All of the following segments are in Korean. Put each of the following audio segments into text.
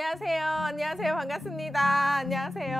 안녕하세요. 안녕하세요. 반갑습니다. 안녕하세요.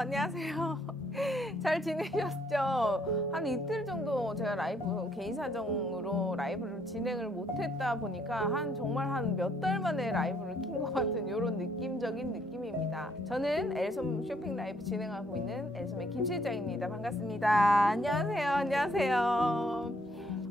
안녕하세요. 잘 지내셨죠? 한 이틀 정도 제가 라이브 개인 사정으로 라이브를 진행을 못했다 보니까 한 정말 한 몇 달 만에 라이브를 킨 것 같은 이런 느낌적인 느낌입니다. 저는 엘솜 쇼핑 라이브 진행하고 있는 엘솜의 김 실장입니다. 반갑습니다. 안녕하세요. 안녕하세요.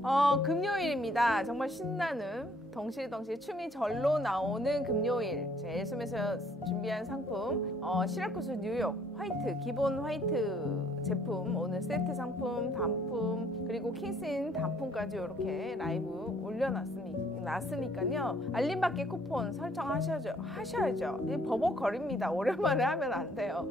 어, 금요일입니다. 정말 신나는 덩실덩실 춤이 절로 나오는 금요일. 제 엘솜에서 준비한 상품 어, 시라쿠스 뉴욕 화이트 기본 화이트 제품. 오늘 세트 상품 단품 그리고 킹스인 단품까지 이렇게 라이브 올려놨습니다. 났으니까요. 알림받기 쿠폰 설정하셔야죠 하셔야죠. 이 버벅거립니다. 오랜만에 하면 안 돼요.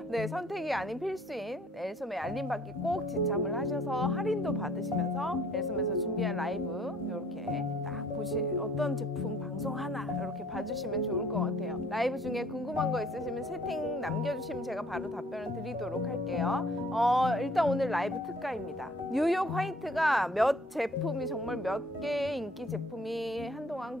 네 선택이 아닌 필수인 엘솜의 알림받기 꼭 지참을 하셔서 할인도 받으시면서 엘솜에서 준비한 라이브 이렇게 딱 보시 어떤 제품 방송 하나 이렇게 봐주시면 좋을 것 같아요. 라이브 중에 궁금한 거 있으시면 채팅 남겨주시면 제가 바로 답변을 드리도록 할게요. 어, 일단 오늘 라이브 특가입니다. 뉴욕 화이트가 몇 제품이 정말 몇 개의 인기 제품이 한동안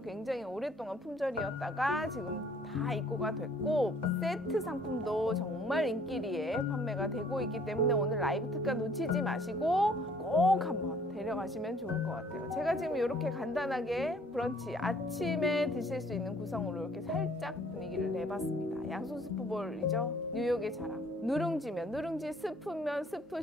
굉장히 오랫동안 품절이었다가 지금 다 입고가 됐고 세트 상품도 정말 인기리에 판매가 되고 있기 때문에 오늘 라이브 특가 놓치지 마시고 꼭 한번 데려가시면 좋을 것 같아요. 제가 지금 이렇게 간단하게 브런치 아침에 드실 수 있는 구성으로 이렇게 살짝 분위기를 내봤습니다. 양손 스프볼이죠. 뉴욕의 자랑. 누룽지면 누룽지 스프면 스프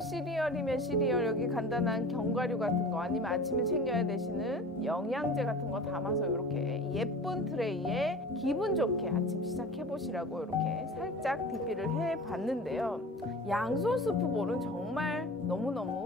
시리얼이면 시리얼 여기 간단한 견과류 같은 거 아니면 아침에 챙겨야 되시는 영양제 같은 거 담아서 이렇게 예쁜 트레이에 기분 좋게 아침 시작해 보시라고 이렇게 살짝 DP를 해 봤는데요. 양손 스프볼은 정말 너무너무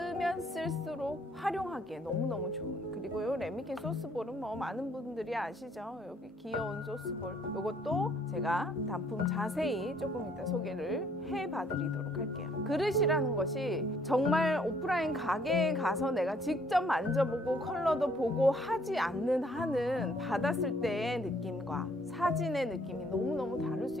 쓰면 쓸수록 활용하기에 너무너무 좋은. 그리고 요 ramekin 소스볼은 뭐 많은 분들이 아시죠? 여기 귀여운 소스볼. 요것도 제가 단품 자세히 조금 이따 소개를 해 봐드리도록 할게요. 그릇이라는 것이 정말 오프라인 가게에 가서 내가 직접 만져보고 컬러도 보고 하지 않는 한은 받았을 때의 느낌과 사진의 느낌이 너무너무 다를 수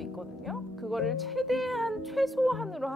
있거든요 그거를 최대한 최소한으로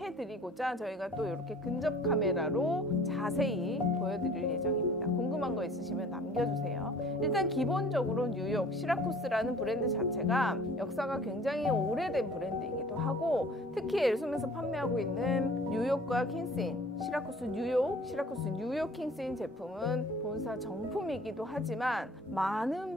해드리고자 저희가 또 이렇게 근접 카메라로 자세히 보여드릴 예정입니다. 궁금한 거 있으시면 남겨주세요. 일단 기본적으로 뉴욕 시라쿠스라는 브랜드 자체가 역사가 굉장히 오래된 브랜드이기 도 하고 특히 엘솜에서 판매하고 있는 뉴욕과 킹스인 시라쿠스 뉴욕, 시라쿠스 뉴욕 킹스인 제품은 본사 정품이기도 하지만 많은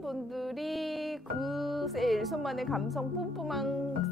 분들이 그 엘솜만의 감성 뿜뿜한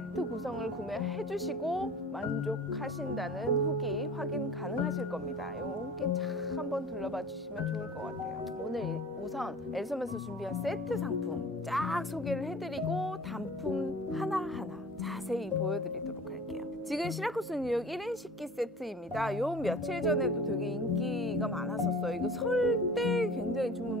구성을 구매해 주시고 만족하신다는 후기 확인 가능하실 겁니다. 이 후기 참 한번 둘러봐 주시면 좋을 것 같아요. 오늘 우선 엘솜에서 준비한 세트 상품 쫙 소개를 해드리고 단품 하나하나 자세히 보여드리도록 할게요. 지금 시라쿠스 뉴욕 1인 식기 세트입니다. 요 며칠 전에도 되게 인기가 많았었어요. 이거 설 때 굉장히 주문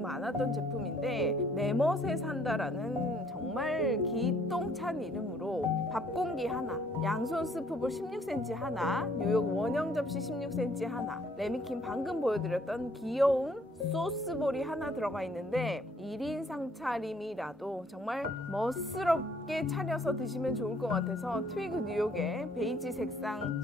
많았던 제품인데 내 멋에 산다라는 정말 기똥찬 이름으로 밥 공기 하나, 양손 스프볼 16cm 하나, 뉴욕 원형 접시 16cm 하나, ramekin 방금 보여드렸던 귀여운 소스볼이 하나 들어가 있는데 1인 상 차림이라도 정말 멋스럽게 차려서 드시면 좋을 것 같아서 트위그 뉴욕의 베이지 색상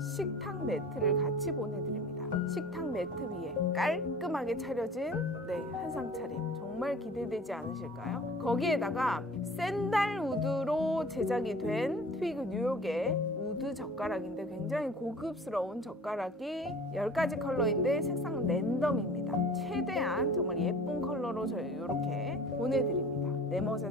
식탁 매트를 같이 보내드립니다. 식탁 매트 위에 깔끔하게 차려진 네, 한상 차림 정말 기대되지 않으실까요? 거기에다가 sandalwood로 제작이 된 트위그 뉴욕의 wood 젓가락인데 굉장히 고급스러운 젓가락이 10가지 컬러인데 색상은 랜덤입니다. 최대한 정말 예쁜 컬러로 저희 이렇게 보내드립니다. 내 멋에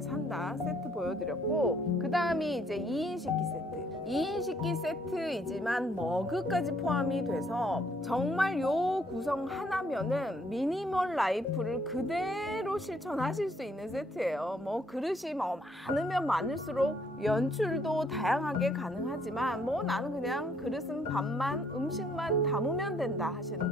산다 세트 보여드렸고 그 다음이 이제 2인 식기 세트. 2인 식기 세트이지만 머그까지 포함이 돼서 정말 요 구성 하나면은 미니멀 라이프를 그대로 실천하실 수 있는 세트예요. 뭐 그릇이 뭐 많으면 많을수록 연출도 다양하게 가능하지만 뭐 나는 그냥 그릇은 밥만 음식만 담으면 된다 하시는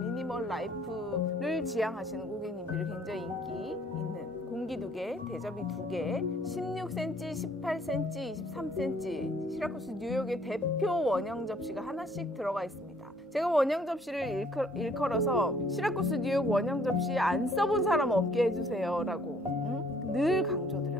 미니멀 라이프를 지향하시는 고객님들이 굉장히 인기 있는 공기 두 개, 대접이 두 개, 16cm, 18cm, 23cm 시라쿠스 뉴욕의 대표 원형 접시가 하나씩 들어가 있습니다. 제가 원형 접시를 일컬, 일컬어서 시라쿠스 뉴욕 원형 접시 안 써본 사람 없게 해주세요 라고 응? 늘 예뻐요.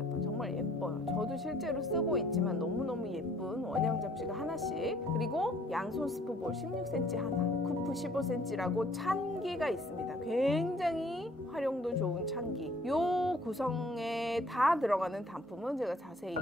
저도 실제로 쓰고 있지만 너무너무 예쁜 원형 접시가 하나씩 그리고 양손 스프볼 16cm 하나 쿠프 15cm라고 찬기가 있습니다. 굉장히 활용도 좋은 찬기. 요 구성에 다 들어가는 단품은 제가 자세히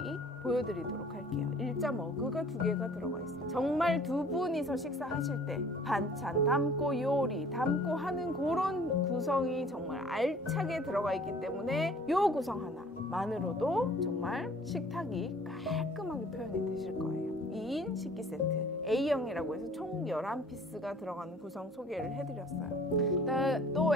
보여드리도록 할게요. 1.5그가 두 개가 들어가 있어요. 정말 두 분이서 식사하실 때 반찬 담고 요리 담고 하는 그런 구성이 정말 알차게 들어가 있기 때문에 요 구성 하나 만으로도 정말 식탁이 깔끔하게 표현이 되실 거예요. 2인 식기 세트. A형이라고 해서 총 11피스가 들어가는 구성 소개를 해드렸어요. 또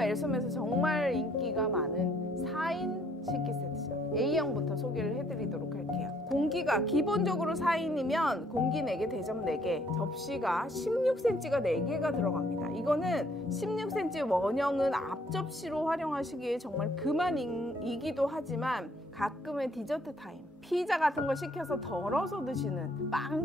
엘솜에서 정말 인기가 많은 4인 식기 세트죠 A형부터 소개를 해드리도록 할게요. 공기가 기본적으로 4인이면 공기 4개, 대접 4개, 접시가 16cm가 4개가 들어갑니다. 이거는 16cm 원형은 앞접시로 활용하시기에 정말 그만이기도 하지만 가끔의 디저트 타임 피자 같은 거 시켜서 덜어서 드시는 빵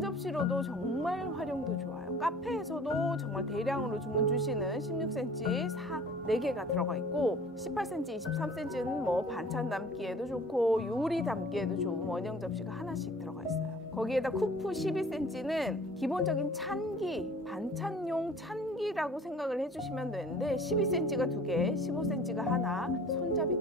접시로도 정말 활용도 좋아요. 카페에서도 정말 대량으로 주문 주시는 16cm 4, 4개가 들어가 있고 18cm, 23cm는 뭐 반찬 담기에도 좋고 요리 담기에도 좋은 원형 접시가 하나씩 들어가 있어요 거기에다 쿠프 12cm는 기본적인 찬기, 반찬용 찬기라고 생각을 해주시면 되는데 12cm가 두 개, 15cm가 하나, 손잡이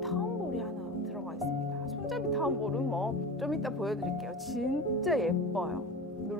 타원볼이 하나 들어가 있습니다. 손잡이 타원볼은 뭐 좀 이따 보여드릴게요. 진짜 예뻐요.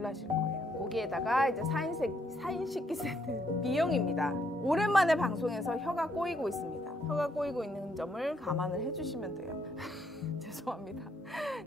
놀라실 거예요. 거기에다가 이제 4인색, 4인 식기 세트 B형입니다. 오랜만에 방송에서 혀가 꼬이고 있습니다. 혀가 꼬이고 있는 점을 감안을 해주시면 돼요. 죄송합니다.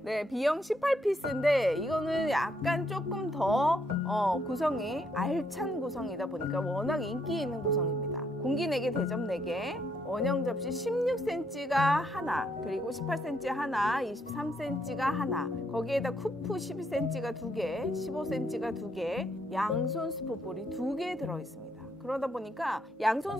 네, B형 18 piece인데 이거는 약간 조금 더 어, 구성이 알찬 구성이다 보니까 워낙 인기 있는 구성입니다. 공기 4개, 대접 4개, 원형 접시 16cm가 하나, 그리고 18cm 하나, 23cm가 하나, 거기에다 쿠프 12cm가 두 개, 15cm가 두 개, 양손 스프볼이 두 개 들어 있습니다. 그러다 보니까 양손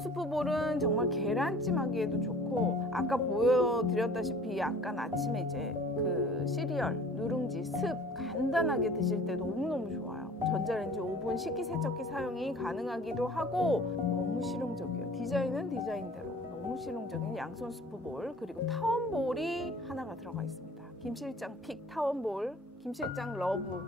스프볼은 정말 계란찜 하기에도 좋고 아까 보여드렸다시피 약간 아침에 이제 그 시리얼, 누룽지, 스프 간단하게 드실 때 너무너무 좋아요. 전자레인지 오븐 식기세척기 사용이 가능하기도 하고 너무 실용적이에요. 디자인은 디자인대로 너무 실용적인 양손 스프볼 그리고 타원볼이 하나가 들어가 있습니다. 김 실장 pick 타원볼 김 실장 love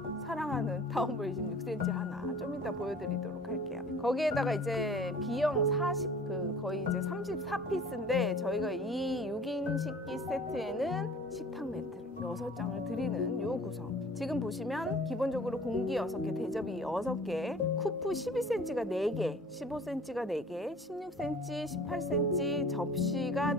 사랑하는 타원볼 26cm 하나 좀 이따 보여드리도록 할게요. 거기에다가 이제 B형 40 그 거의 이제 34 piece인데 저희가 이 6인 식기 세트에는 식탁 매트를 6장을 드리는 요 구성 지금 보시면 기본적으로 공기 6개 대접이 6개 쿠프 12cm가 4개 15cm가 4개 16cm 18cm 접시가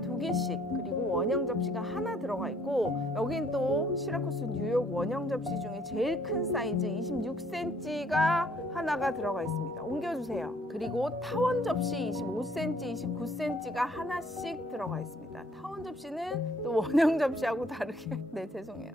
2개씩 그리고 원형 접시가 하나 들어가 있고 여긴 또 시라쿠스 뉴욕 원형 접시 중에 제일 큰 사이즈 26cm가 하나가 들어가 있습니다. 옮겨주세요. 그리고 타원 접시 25cm 29cm가 하나씩 들어가 있습니다. 타원 접시는 또 원형 접시하고 다르게 네 죄송해요.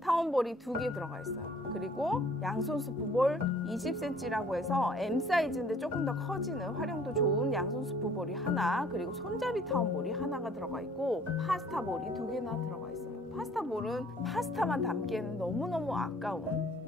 타원볼이 두 개 들어가 있어요. 그리고 양손 스프볼 20cm라고 해서 M 사이즈인데 조금 더 커지는 활용도 좋은 양손 스프볼이 하나 그리고 손잡이 타원볼이 하나가 들어가 있고 파스타 볼이 두 개나 들어가 있어요. 파스타 볼은 파스타만 담기에는 너무너무 아까운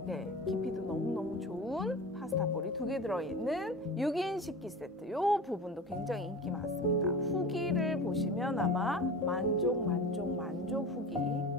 네, 깊이도 너무너무 좋은 파스타 볼이 두 개 들어있는 6인 식기 세트 이 부분도 굉장히 인기 많습니다. 후기를 보시면 아마 만족 만족 만족 후기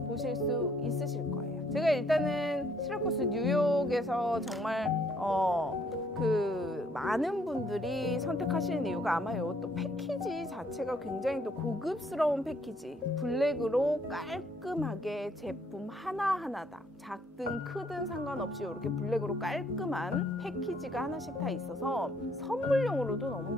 보실 수 있으실 거예요. 제가 일단은 시라쿠스 뉴욕에서 정말 어 그 많은 분들이 선택하시는 이유가 아마 요또 패키지 자체가 굉장히 또 고급스러운 패키지. 블랙으로 깔끔하게 제품 하나하나 다. 작든 크든 상관없이 이렇게 블랙으로 깔끔한 패키지가 하나씩 다 있어서 선물용으로도 너무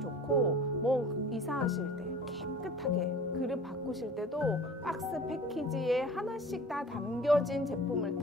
좋고 뭐 이사하실 때 깨끗하게 그릇 바꾸실 때도 박스 패키지에 하나씩 다 담겨진 제품을 다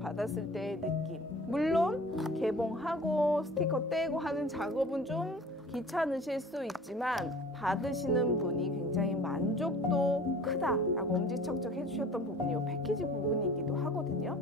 받았을 때의 느낌 물론 개봉하고 스티커 떼고 하는 작업은 좀 귀찮으실 수 있지만 받으시는 분이 굉장히 만족도 크다라고 엄지척척 해주셨던 부분이 이 패키지 부분이기도 하거든요.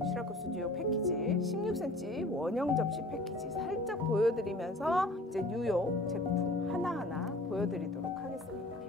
이 시라쿠 스튜디오 패키지 16cm 원형 접시 패키지 살짝 보여드리면서 이제 뉴욕 제품 하나하나 보여드리도록.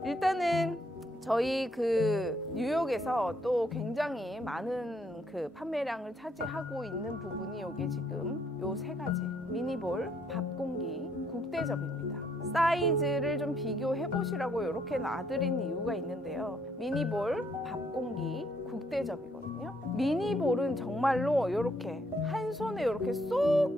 일단은 저희 그 뉴욕에서 또 굉장히 많은 그 판매량을 차지하고 있는 부분이 여기 지금 요 세 가지 미니볼, 밥공기, 국대접입니다. 사이즈를 좀 비교해 보시라고 이렇게 놔드린 이유가 있는데요. 미니볼, 밥공기, 국대접이 거든요. 미니볼은 정말로 이렇게 한 손에 이렇게 쏙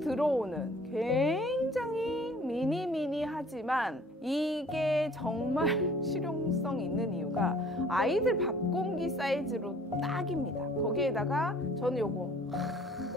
들어오는 굉장히 미니미니하지만 이게 정말 실용성 있는 이유가 아이들 밥 공기 사이즈로 딱입니다. 거기에다가 저는 요거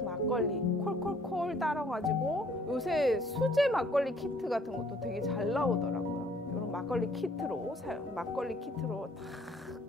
막걸리 콜콜콜 따라가지고 요새 수제 막걸리 키트 같은 것도 되게 잘 나오더라고요. 이런 막걸리 키트로 사용, 막걸리 키트로 다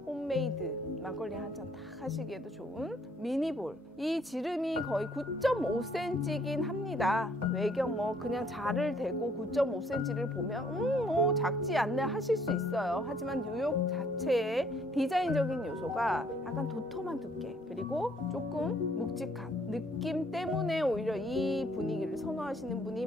홈메이드 막걸리 한 잔 딱 하시기에도 좋은 미니볼. 이 지름이 거의 9.5cm이긴 합니다. 외경 뭐 그냥 자를 대고 9.5cm를 보면 음 뭐 작지 않네 하실 수 있어요. 하지만 뉴욕 자체의 디자인적인 요소가 약간 도톰한 두께 그리고 조금 묵직한 느낌 때문에 오히려 이 분위기를 선호하시는 분이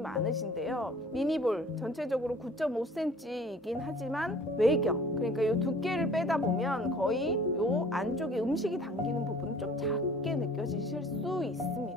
많으신데요. 미니볼 전체적으로 9.5cm이긴 하지만 외경 그러니까 이 두께를 빼다 보면 거의 요 안쪽에 음식이 담기는 부분은 좀 작게 느껴지실 수 있습니다.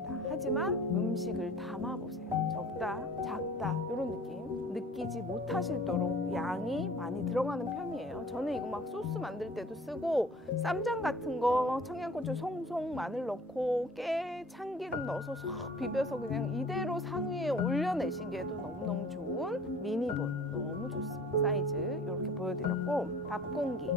하지만 음식을 담아 보세요. 적다, 작다 이런 느낌 느끼지 못하실도록 양이 많이 들어가는 편이에요. 저는 이거 막 소스 만들 때도 쓰고 쌈장 같은 거 청양고추 송송 마늘 넣고 깨 참기름 넣어서 쏙 비벼서 그냥 이대로 상위에 올려내시기에도 너무너무 좋은 미니볼 너무 좋습니다. 사이즈 이렇게 보여드렸고 밥공기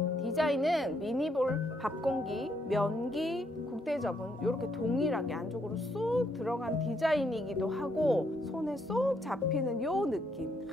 디자인은 미니볼 밥공기 면기 국대접은 이렇게 동일하게 안쪽으로 쏙 들어간 디자인이기도 하고 손에 쏙 잡히는 요 느낌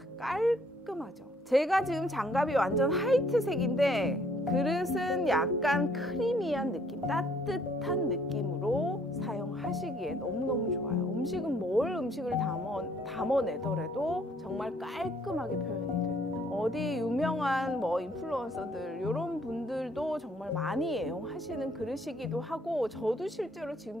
깔끔하죠. 제가 지금 장갑이 완전 하이트색인데 그릇은 약간 크리미한 느낌, 따뜻한 느낌으로 사용하시기에 너무너무 좋아요. 음식은 뭘 음식을 담아, 담아내더라도 정말 깔끔하게 표현이 돼요. 어디 유명한 뭐 인플루언서들 이런 분들도 정말 많이 애용하시는 그릇이기도 하고 저도 실제로 지금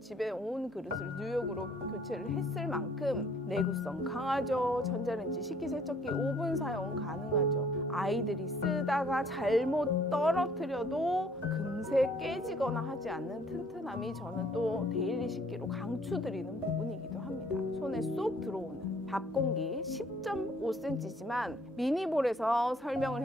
집에 온 그릇을 뉴욕으로 교체를 했을 만큼 내구성 강하죠. 전자레인지 식기세척기 오븐 사용 가능하죠. 아이들이 쓰다가 잘못 떨어뜨려도 금세 깨지거나 하지 않는 튼튼함이 저는 또 daily 식기로 강추드리는 부분이기도 합니다. 손에 쏙 들어오는 밥공기 10.5cm지만 미니볼에서 설명을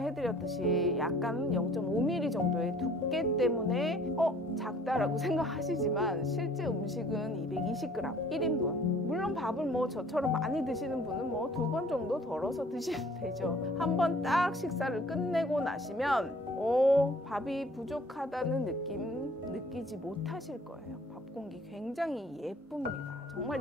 해드렸듯이 약간 0.5mm 정도의 두께 때문에 어 작다라고 생각하시지만 실제 음식은 220g 1인분. 물론 밥을 뭐 저처럼 많이 드시는 분은 뭐 두 번 정도 덜어서 드시면 되죠. 한 번 딱 식사를 끝내고 나시면 오 밥이 부족하다는 느낌 느끼지 못하실 거예요 밥 공기 굉장히 예쁩니다. 정말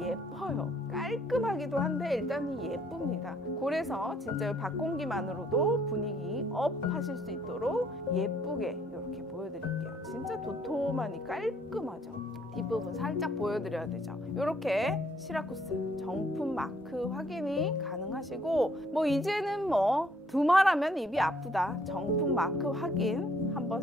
예뻐요. 깔끔하기도 한데 일단 예쁩니다. 그래서 진짜 밥공기만으로도 분위기 up 하실 수 있도록 예쁘게 이렇게 보여드릴게요. 진짜 도톰하니 깔끔하죠? 뒷부분 살짝 보여드려야 되죠? 이렇게 시라쿠스 정품 마크 확인이 가능하시고 뭐 이제는 뭐 두말하면 입이 아프다. 정품 마크 확인 한번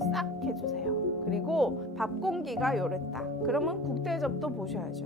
싹 해주세요 그리고 밥 공기가 요랬다. 그러면 국대접도 보셔야죠.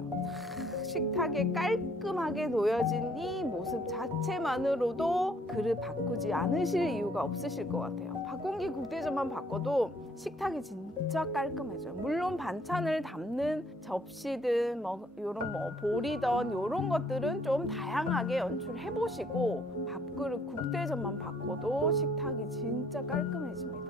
식탁에 깔끔하게 놓여진 이 모습 자체만으로도 그릇 바꾸지 않으실 이유가 없으실 것 같아요. 밥 공기 국대접만 바꿔도 식탁이 진짜 깔끔해져요. 물론 반찬을 담는 접시든 뭐 요런 뭐 볼이던 요런 것들은 좀 다양하게 연출해 보시고 밥그릇 국대접만 바꿔도 식탁이 진짜 깔끔해집니다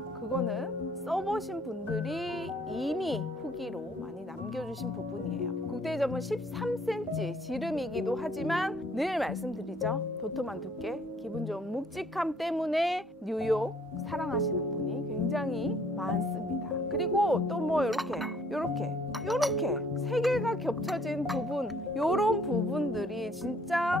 그거는 써보신 분들이 이미 후기로 많이 남겨주신 부분이에요. 국대점은 13cm 지름이기도 하지만 늘 말씀드리죠. 도톰한 두께, 기분 좋은 묵직함 때문에 뉴욕 사랑하시는 분이 굉장히 많습니다. 그리고 또 뭐 이렇게, 이렇게, 이렇게 세 개가 겹쳐진 부분, 이런 부분들이 진짜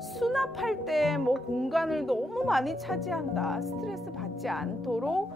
수납할 때 뭐 공간을 너무 많이 차지한다, 스트레스 받지 않도록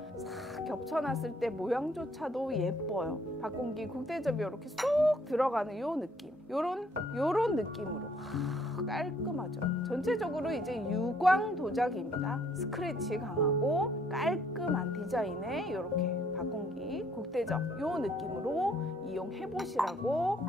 싹 겹쳐놨을 때 모양조차도 예뻐요. 박공기 국대접이 이렇게 쏙 들어가는 요 느낌, 요런 요런 느낌으로. 하, 깔끔하죠. 전체적으로 이제 유광 도자기입니다. 스크래치 강하고 깔끔한 디자인에 이렇게 밥공기 국대접 요 느낌으로 이용해 보시라고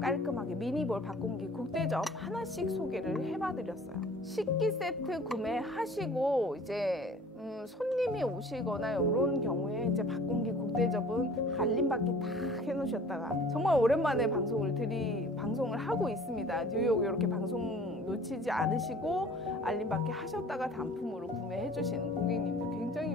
깔끔하게 미니볼 밥공기 국대접 하나씩 소개를 해봐 드렸어요. 식기 세트 구매하시고 이제 음, 손님이 오시거나 이런 경우에 이제 밥공기 국대접은 알림받기 다 해놓으셨다가 정말 오랜만에 방송을 드리 방송을 하고 있습니다. 뉴욕 이렇게 방송 놓치지 않으시고 알림 받기 하셨다가 단품으로 구매해 주시는 고객님들 굉장히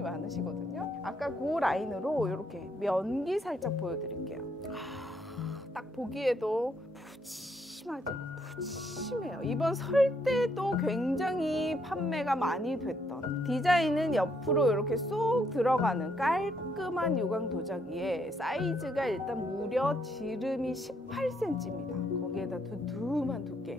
많으시거든요. 아까 그 라인으로 이렇게 면기 살짝 보여드릴게요. 아, 딱 보기에도 푸짐하죠. 푸짐해요. 이번 설 때도 굉장히 판매가 많이 됐던 디자인은 옆으로 이렇게 쏙 들어가는 깔끔한 요강 도자기에 사이즈가 일단 무려 지름이 18cm입니다. 거기에다 두툼한 두께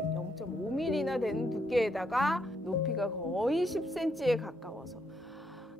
0.5mm나 되는 두께에다가 높이가 거의 10cm에 가까워서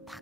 다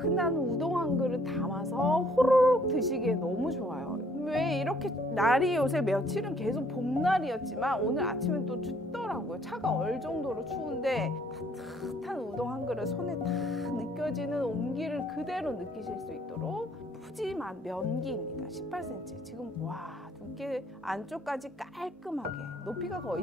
큰한 우동 한 그릇 담아서 호로록 드시기에 너무 좋아요. 왜 이렇게 날이 요새 며칠은 계속 봄날이었지만 오늘 아침엔 또 춥더라고요. 차가 얼 정도로 추운데 따뜻한 우동 한 그릇 손에 딱 느껴지는 온기를 그대로 느끼실 수 있도록 푸짐한 면기입니다. 18cm. 지금 와 두께 안쪽까지 깔끔하게 높이가 거의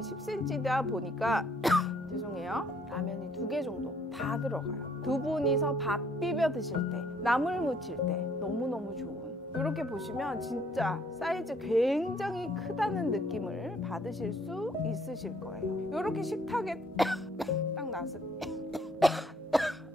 10cm다 보니까 죄송해요. 라면이 두 개 정도 다 들어가요. 두 분이서 밥 비벼 드실 때, 나물 무칠 때 너무너무 좋은. 이렇게 보시면 진짜 사이즈 굉장히 크다는 느낌을 받으실 수 있으실 거예요. 이렇게 식탁에 딱 놨을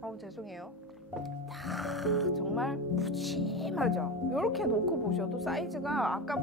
어우 죄송해요. 다 정말 푸짐하죠. 이렇게 놓고 보셔도 사이즈가 아까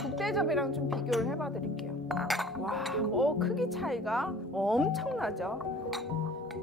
국대접이랑 좀 비교를 해봐 드릴게요. 와, 뭐 크기 차이가 엄청나죠.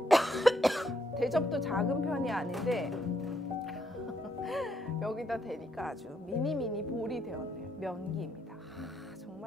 대접도 작은 편이 아닌데 여기다 대니까 아주 미니 미니 볼이 되었네요. 면기입니다.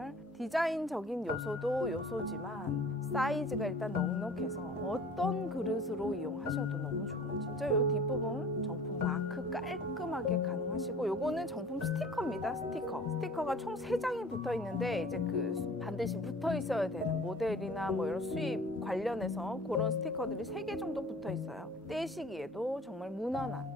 아, 정말 디자인적인 요소도 요소지만 사이즈가 일단 넉넉해서 어떤 그릇으로 이용하셔도 너무 좋은 진짜 요 뒷부분 정품 마크 깔끔하게 가능하시고 요거는 정품 스티커입니다 스티커. 스티커가 총 3장이 붙어 있는데 이제 그 반드시 붙어 있어야 되는 모델이나 뭐 이런 수입 관련해서 그런 스티커들이 3개 정도 붙어 있어요. 떼시기에도 정말 무난한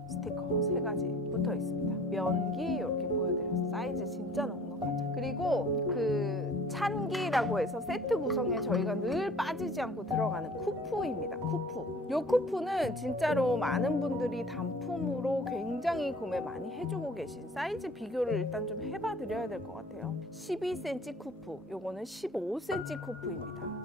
스티커 세 가지 붙어 있습니다. 면기 이렇게 보여드렸어요 사이즈 진짜 넉 넉하죠 그리고 그 찬기라고 해서 세트 구성에 저희가 늘 빠지지 않고 들어가는 coupe입니다. coupe. 요 coupe는 진짜로 많은 분들이 단품으로 굉장히 구매 많이 해주고 계신 사이즈 비교를 일단 좀 해봐 드려야 될 것 같아요. 12cm coupe, 요거는 15cm coupe입니다.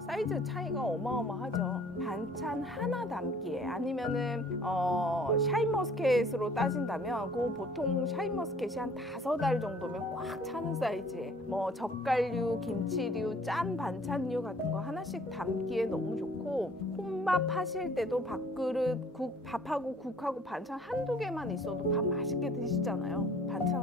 사이즈 차이가 어마어마하죠. 반찬 하나 담기에 아니면은 어, 샤인머스켓으로 따진다면 그 보통 샤인머스켓이 한 다섯 알 정도면 꽉 차는 사이즈에 뭐 젓갈류, 김치류, 짠 반찬류 같은 거 하나씩 담기에 너무 좋고 혼밥 하실 때도 밥그릇 국 밥하고 국하고 반찬 한두 개만 있어도 밥 맛있게 드시잖아요. 반찬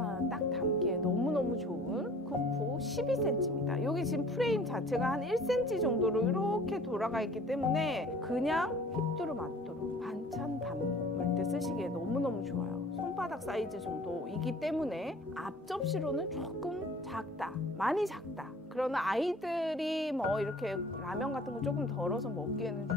하나 딱 담기에 너무너무 좋은 쿠프 12cm입니다. 여기 지금 프레임 자체가 한 1cm 정도로 이렇게 돌아가 있기 때문에 그냥 힙두루 맛두루 반찬 담을 때 쓰시기에 너무너무 좋아요. 손바닥 사이즈 정도이기 때문에 앞 접시로는 조금 작다. 많이 작다. 그러나 아이들이 뭐 이렇게 라면 같은 거 조금 덜어서 먹기에는.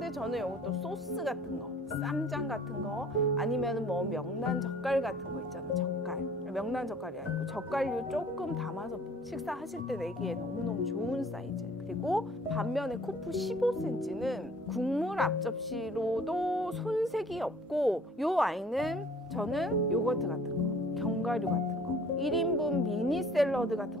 근데 저는 이것도 소스 같은 거, 쌈장 같은 거, 아니면 뭐 명란 젓갈 같은 거 있잖아요. 젓갈. 명란 젓갈이 아니고 젓갈류 조금 담아서 식사하실 때 내기에 너무너무 좋은 사이즈. 그리고 반면에 coupe 15cm는 국물 앞접시로도 손색이 없고 요 아이는 저는 요거트 같은 거, 견과류 같은 거, 1인분 미니 샐러드 같은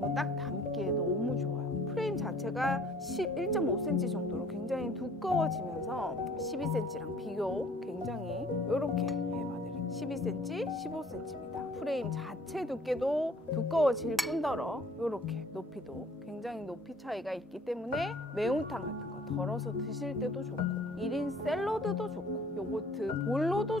거 딱 담기에 너무 좋아요. 프레임 자체가 1.5cm 정도로 굉장히 두꺼워지면서 12cm랑 비교 굉장히 이렇게 해봐드릴게요. 12cm, 15cm입니다. 프레임 자체 두께도 두꺼워질 뿐더러 이렇게 높이도 굉장히 높이 차이가 있기 때문에 매운탕 같은 거 덜어서 드실 때도 좋고 1인 샐러드도 좋고 요거트 볼로도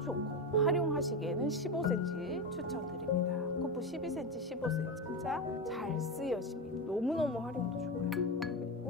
좋고 활용하시기에는 15cm 추천드립니다. 코프 12cm, 15cm 진짜 잘 쓰여집니다. 너무너무 활용도 좋아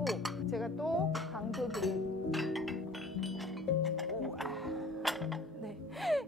요. 그리고 제가 또 강조드린 네.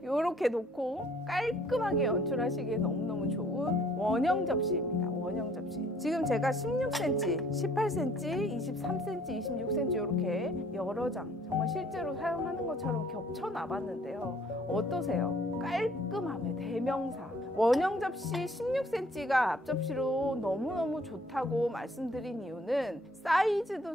이렇게 놓고 깔끔하게 연출하시기에 너무너무 좋은 원형 접시입니다. 원형 접시. 지금 제가 16cm, 18cm, 23cm, 26cm 이렇게 여러 장 정말 실제로 사용하는 것처럼 겹쳐 놔봤는데요. 어떠세요? 깔끔함의 대명사. 원형 접시 16cm가 앞접시로 너무너무 좋다고 말씀드린 이유는 사이즈도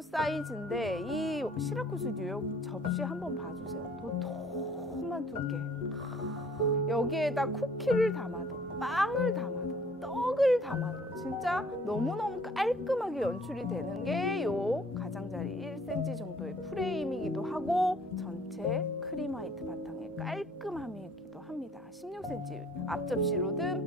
사이즈인데 이 시라쿠스 뉴욕 접시 한번 봐주세요. 도톰한 두께. 여기에다 쿠키를 담아도 빵을 담아도 떡을 담아도 진짜 너무너무 깔끔하게 연출이 되는 게 요 가장자리 1cm 정도의 프레임이기도 하고 전체 크림 화이트 바탕의 깔끔함이기도 합니다. 16cm 앞접시로든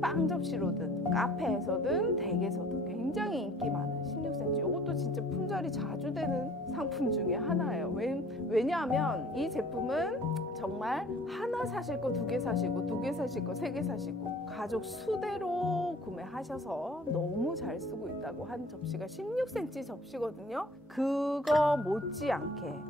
빵 접시로든 카페에서든 댁에서든 굉장히 인기 많은 16cm 이것도 진짜 품절이 자주 되는 상품 중에 하나예요. 왜, 왜냐하면 이 제품은 정말 하나 사실 거 두 개 사시고 두 개 사실 거 세 개 사시고 가족 수대로 구매하셔서 너무 잘 쓰고 있다고 한 접시가 16cm 접시거든요. 그거 못지않게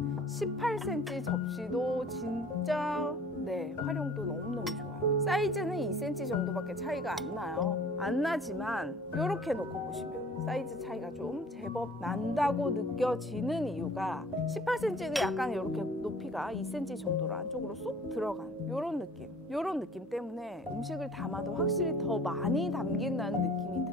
18cm 접시도 진짜 네 활용도 너무너무 좋아요. 사이즈는 2cm 정도밖에 차이가 안 나요. 안 나지만 이렇게 놓고 보시면 사이즈 차이가 좀 제법 난다고 느껴지는 이유가 18cm는 약간 이렇게 높이가 2cm 정도로 안쪽으로 쏙 들어간 이런 느낌. 이런 느낌 때문에 음식을 담아도 확실히 더 많이 담긴다는 느낌이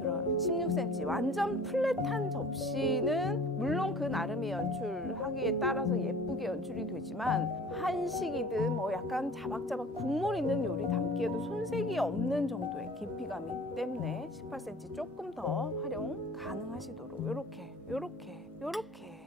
들어요. 16cm 완전 플랫한 접시는 물론 그 나름의 연출하기에 따라서 예쁘게 연출이 되지만 한식이든 뭐 약간 자박자박 국물 있는 요리 담기에도 손색이 없는 정도의 깊이감이 때문에 18cm 조금 더 활용 가능하시도록 이렇게 이렇게 이렇게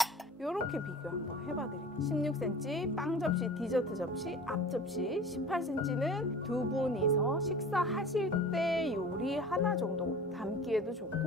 이렇게 비교 한번 해봐 드릴게요. 16cm 빵 접시 디저트 접시 앞 접시. 18cm는 두 분이서 식사하실 때 요리 하나 정도 담기에도 좋고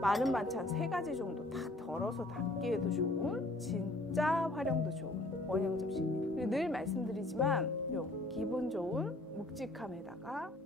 많은 반찬 세 가지 정도 딱 덜어서 담기에도 좋은 진짜 활용도 좋은 원형 접시입니다. 늘 말씀드리지만 요 기분 좋은 묵직함에다가 요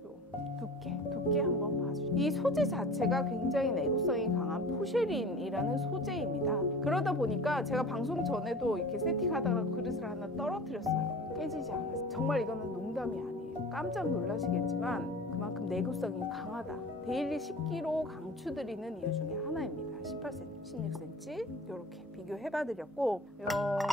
두께, 두께 한번 봐주세요. 이 소재 자체가 굉장히 내구성이 강한 porcelain이라는 소재입니다. 그러다 보니까 제가 방송 전에도 이렇게 세팅하다가 그릇을 하나 떨어뜨렸어요. 깨지지 않았어요. 정말 이거는 농담이 아니에요. 깜짝 놀라시겠지만 그만큼 내구성이 강하다. daily 식기로 강추드리는 이유 중에 하나입니다. 18cm, 16cm 이렇게 비교해봐 드렸고 요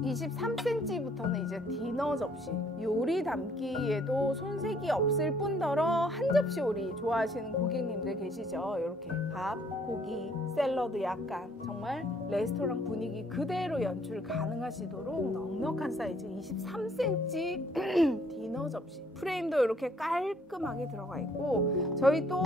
23cm부터는 이제 디너 접시. 요리 담기에도 손색이 없을 뿐더러 한 접시 요리 좋아하시는 고객님들 계시죠? 이렇게 밥, 고기, 샐러드 약간. 정말 레스토랑 분위기 그대로 연출 가능하시도록 넉넉한 사이즈 23cm 디너 접시. 프레임도 이렇게 깔끔하게 들어가 있고 저희 또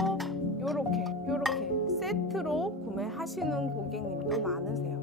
요렇게 요렇게 세트로 구매하시는 고객님도 많으세요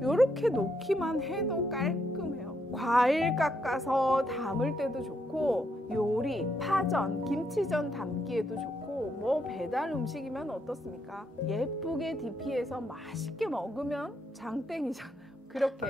이렇게 놓기만 해도 깔끔해요. 과일 깎아서 담을 때도 좋고 요리, 파전, 김치전 담기에도 좋고 뭐 배달 음식이면 어떻습니까? 예쁘게 DP해서 맛있게 먹으면 장땡이잖아요. 그렇게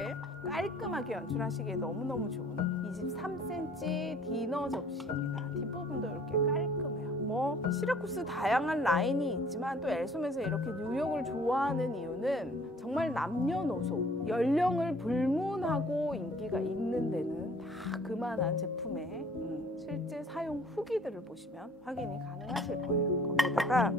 깔끔하게 연출하시기에 너무너무 좋은 23cm 디너 접시입니다. 뒷부분도 이렇게 깔끔해요. 뭐 시라쿠스 다양한 라인이 있지만 또 엘솜에서 이렇게 뉴욕을 좋아하는 이유는 정말 남녀노소 연령을 불문하고 인기가 있는 데는 다 그만한 제품의 음, 실제 사용 후기들을 보시면 확인이 가능하실 거예요. 거기다가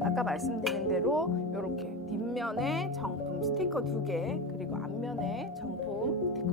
아까 말씀드린 대로 이렇게 뒷면에 정품 스티커 두 개 그리고 앞면에 정품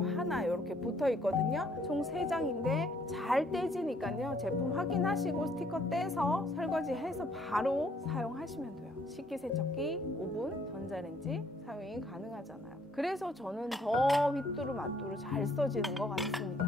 스티커 하나 이렇게 붙어 있거든요. 총 세 장인데 잘 떼지니까요. 제품 확인하시고 스티커 떼서 설거지해서 바로 사용하시면 돼요. 식기세척기, 오븐, 전자레인지 사용이 가능하잖아요. 그래서 저는 더 휘뚜루 마뚜루 잘 써지는 것 같습니다.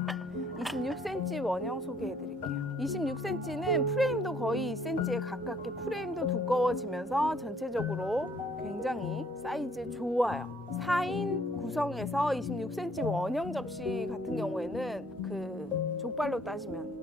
26cm 원형 소개해 드릴게요. 26cm는 프레임도 거의 2cm에 가깝게 프레임도 두꺼워지면서 전체적으로 굉장히 사이즈 좋아요. 4인 구성에서 26cm 원형 접시 같은 경우에는 그 족발로 따지면 그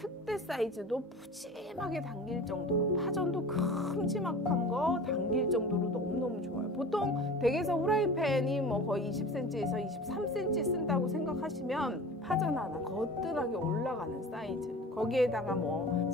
특대 사이즈도 푸짐하게 담길 정도로 파전도 큼지막한 거 담길 정도로 너무너무 좋아요. 보통 댁에서 후라이팬이 뭐 거의 20cm에서 23cm 쓴다고 생각하시면 파전 하나 거뜬하게 올라가는 사이즈. 거기에다가 뭐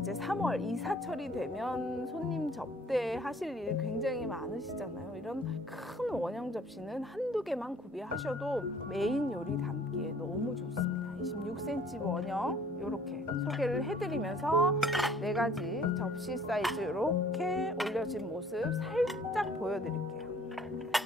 이제 3월 이사철이 되면 손님 접대하실 일이 굉장히 많으시잖아요. 이런 큰 원형 접시는 한두 개만 구비하셔도 메인 요리 담기에 너무 좋습니다. 16cm 원형 이렇게 소개를 해드리면서 네 가지 접시 사이즈 이렇게 올려진 모습 살짝 보여드릴게요.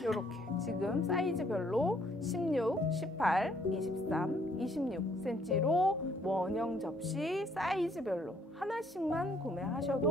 이렇게 지금 사이즈별로 16, 18, 23, 26cm로 원형 접시 사이즈별로 하나씩만 구매하셔도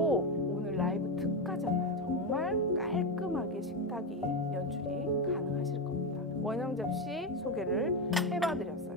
오늘 라이브 특가잖아요. 정말 깔끔하게 식탁이 연출이 가능하실 겁니다. 원형 접시 소개를 해봐드렸어요.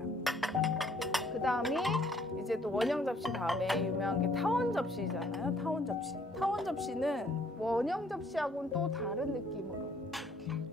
그 다음이 이제 또 원형 접시 다음에 유명한 게 타원 접시잖아요. 타원 접시. 타원 접시는 원형 접시하고는 또 다른 느낌으로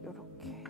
이렇게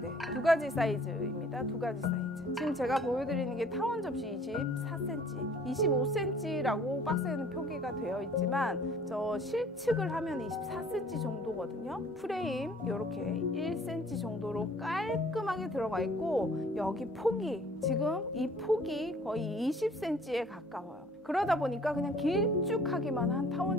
네, 두 가지 사이즈입니다. 두 가지 사이즈. 지금 제가 보여드리는 게 타원 접시 24cm, 25cm라고 박스에는 표기가 되어 있지만 저 실측을 하면 24cm 정도거든요. 프레임 이렇게 1cm 정도로 깔끔하게 들어가 있고 여기 폭이 지금 이 폭이 거의 20cm에 가까워요. 그러다 보니까 그냥 길쭉하기만 한 타원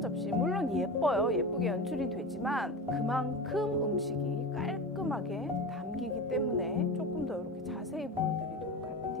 접시 물론 예뻐요 예쁘게 연출이 되지만 그만큼 음식이 깔끔하게 담기기 때문에 조금 더 이렇게 자세히 보여드리도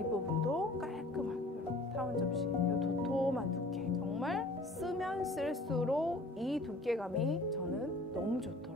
뒷부분도 깔끔하게 이렇게 타원 접시 이 도톰한 두께. 정말 쓰면 쓸수록 이 두께감이 저는 너무 좋더라고요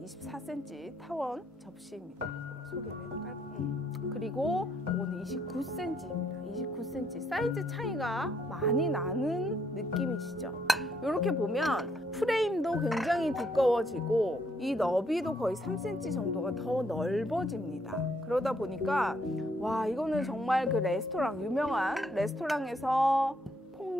24cm 타원 접시입니다. 소개를 깔끔 그리고 이거는 29cm입니다. 29cm 사이즈 차이가 많이 나는 느낌이시죠? 이렇게 보면 프레임도 굉장히 두꺼워지고 이 너비도 거의 3cm 정도가 더 넓어집니다. 그러다 보니까 와 이거는 정말 그 레스토랑 유명한 레스토랑에서 pork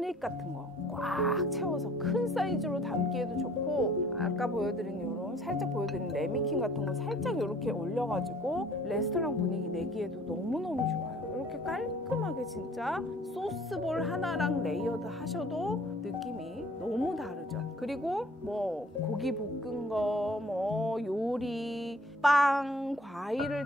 rib 같은 거 꽉 채워서 큰 사이즈로 담기에도 좋고 아까 보여드린 살짝 보여드린 ramekin 같은 거 살짝 이렇게 올려가지고 레스토랑 분위기 내기에도 너무너무 좋아요. 이렇게 깔끔하게 진짜 소스볼 하나랑 layered 하셔도 느낌이 너무 다르죠 그리고 뭐 고기 볶은 거 뭐 요리 빵 과일을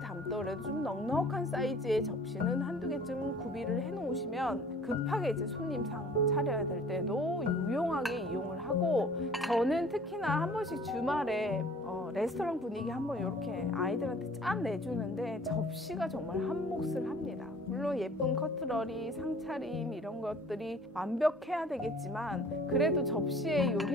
담더라도 좀 넉넉한 사이즈의 접시는 한두 개쯤 구비를 해 놓으시면 급하게 이제 손님 상 차려야 될 때도 유용하게 이용을 하고 저는 특히나 한 번씩 주말에 어, 레스토랑 분위기 한번 이렇게 아이들한테 짠 내주는데 접시가 정말 한 몫을 합니다. 물론 예쁜 커트러리, 상차림 이런 것들이 완벽해야 되겠지만 그래도 접시에 요리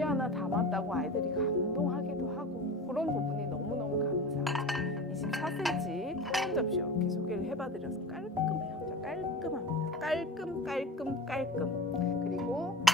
하나 담았다고 아이들이 감동하기도 하고 그런 부분이 너무너무 감사하죠. 24cm 타원 접시 이렇게 소개를 해봐드려서 깔끔해요. 자, 깔끔합니다. 깔끔 깔끔 깔끔 그리고 네,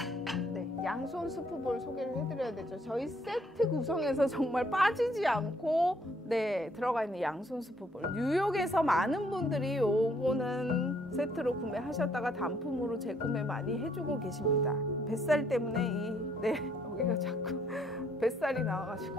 양손 스프볼 소개를 해드려야 되죠. 저희 세트 구성에서 정말 빠지지 않고 네 들어가 있는 양손 스프볼. 뉴욕에서 많은 분들이 요거는 세트로 구매하셨다가 단품으로 재구매 많이 해주고 계십니다. 뱃살 때문에 이 네 여기가 자꾸 뱃살이 나와가지고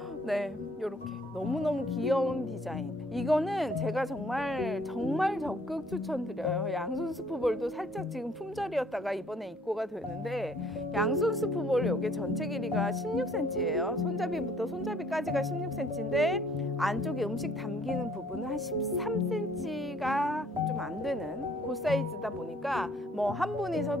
네, 이렇게 너무너무 귀여운 디자인. 이거는 제가 정말 정말 적극 추천드려요. 양손 스프볼도 살짝 지금 품절이었다가 이번에 입고가 되는데 양손 스프볼 요게 전체 길이가 16cm예요. 손잡이부터 손잡이까지가 16cm인데 안쪽에 음식 담기는 부분은 한 13cm가 좀 안 되는 그 사이즈다 보니까 뭐 한 분이서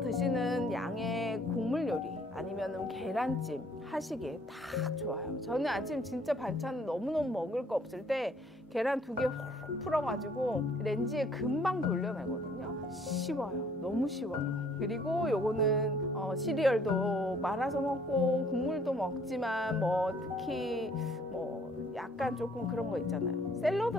드시는 양의 국물 요리 아니면은 계란찜 하시기에 딱 좋아요. 저는 아침 진짜 반찬 너무너무 먹을 거 없을 때 계란 두 개 훅 풀어가지고 렌지에 금방 돌려내거든요. 쉬워요. 너무 쉬워요. 그리고 요거는 어, 시리얼도 말아서 먹고 국물도 먹지만 뭐 특히 뭐 약간 조금 그런 거 있잖아요. 샐러드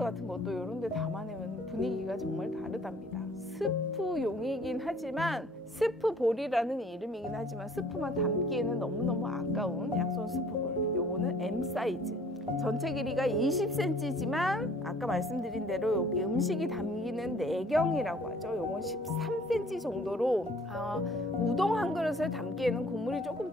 같은 것도 이런 데 담아내면 분위기가 정말 다르답니다. 스프용이긴 하지만 스프볼이라는 이름이긴 하지만 스프만 담기에는 너무너무 아까운 양손 스프볼. 요거는 M 사이즈. 전체 길이가 20cm지만 아까 말씀드린 대로 여기 음식이 담기는 내경이라고 하죠. 요건 13cm 정도로 아, 우동 한 그릇을 담기에는 국물이 조금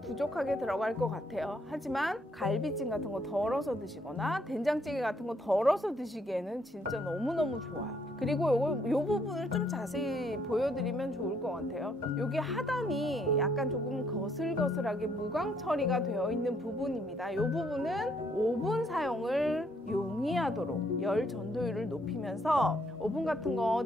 부족하게 들어갈 것 같아요. 하지만 갈비찜 같은 거 덜어서 드시거나 된장찌개 같은 거 덜어서 드시기에는 진짜 너무너무 좋아요. 그리고 요거 요 부분을 좀 자세히 보여드리면 좋을 것 같아요. 여기 하단이 약간 조금 거슬거슬하게 무광 처리가 되어 있는 부분입니다. 이 부분은 오븐 사용을 용이하도록 열 전도율을 높이면서 오븐 같은 거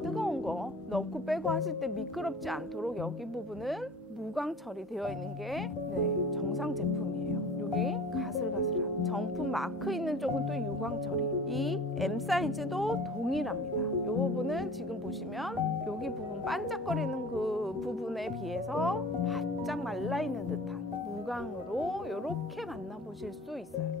뜨거운 거 넣고 빼고 하실 때 미끄럽지 않도록 여기 부분은 무광 처리되어 있는 게 네, 정상 제품이에요. 여기 가슬가슬한 정품 마크 있는 쪽은 또 유광 처리. 이 M 사이즈도 동일합니다. 이 부분은 지금 보시면 여기 부분 반짝거리는 그 부분에 비해서 바짝 말라 있는 듯한 무광으로 이렇게 만나보실 수 있어요.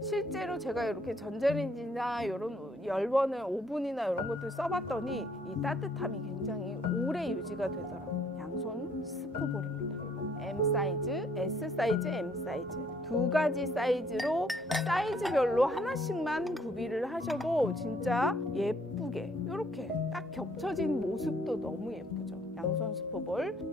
실제로 제가 이렇게 전자레인지나 이런 열번을 오븐이나 이런 것들 써봤더니 이 따뜻함이 굉장히 오래 유지가 되더라고요. 양손 스프볼입니다. M 사이즈, S 사이즈, M 사이즈 두 가지 사이즈로 사이즈별로 하나씩만 구비를 하셔도 진짜 예쁘게 이렇게 딱 겹쳐진 모습도 너무 예쁘죠. 양손 스프볼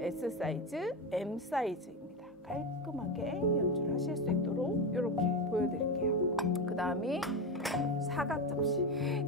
S 사이즈, M 사이즈입니다. 깔끔하게 연출 하실 수 있도록 이렇게 보여드릴게요. 그 다음이 사각 접시.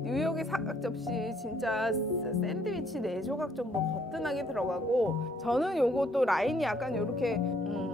뉴욕의 사각 접시 진짜 샌드위치 네 조각 정도 거뜬하게 들어가고 저는 요것도 라인이 약간 이렇게 음,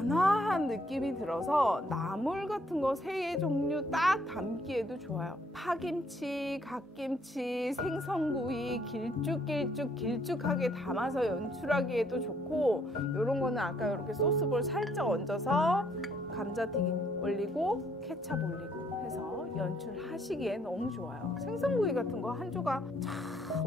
단아한 느낌이 들어서 나물 같은 거세개 종류 딱 담기에도 좋아요. 파김치, 갓김치, 생선구이 길쭉길쭉 길쭉하게 담아서 연출하기에도 좋고 이런 거는 아까 이렇게 소스볼 살짝 얹어서 감자튀김 올리고 케찹 올리고 해서 연출하시기에 너무 좋아요. 생선구이 같은 거 한 조각 쫙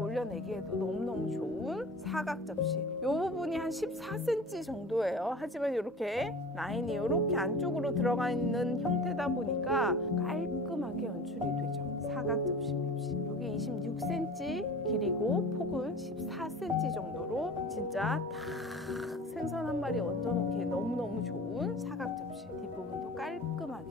올려내기에도 너무너무 좋은 사각 접시. 이 부분이 한 14cm 정도예요. 하지만 이렇게 라인이 이렇게 안쪽으로 들어가 있는 형태다 보니까 깔끔하게 연출이 되죠. 사각 접시 맵시. 여기 26cm 길이고 폭은 14cm 정도로 진짜 탁 생선 한 마리 얹어놓기에 너무너무 좋은 사각 접시.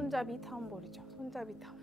손잡이 타원볼이죠. 손잡이 타원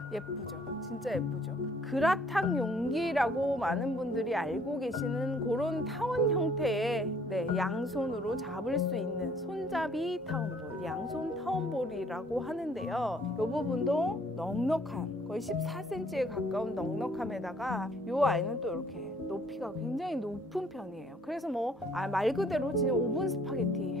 예쁘죠. 진짜 예쁘죠. 그라탕 용기라고 많은 분들이 알고 계시는 그런 타원 형태의 네, 양손으로 잡을 수 있는 손잡이 타원볼, 양손 타원볼이라고 하는데요. 이 부분도 넉넉한 거의 14cm에 가까운 넉넉함에다가 이 아이는 또 이렇게 높이가 굉장히 높은 편이에요. 그래서 뭐 말 그대로 진짜 오븐 스파게티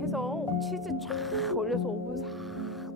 해서 치즈 쫙 올려서 오븐 싹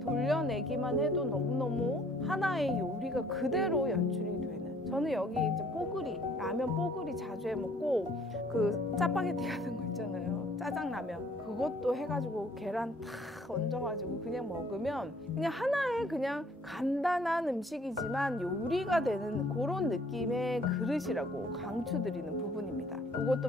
돌려내기만 해도 너무너무 하나의 요리가 그대로 연출이 되는. 저는 여기 이제 뽀글이 라면 뽀글이 자주 해 먹고 그 짜파게티 같은 거 있잖아요. 짜장라면. 그것도 해가지고 계란 탁 얹어가지고 그냥 먹으면 그냥 하나의 그냥 간단한 음식이지만 요리가 되는 그런 느낌의 그릇이라고 강추드리는 부분입니다. 이것도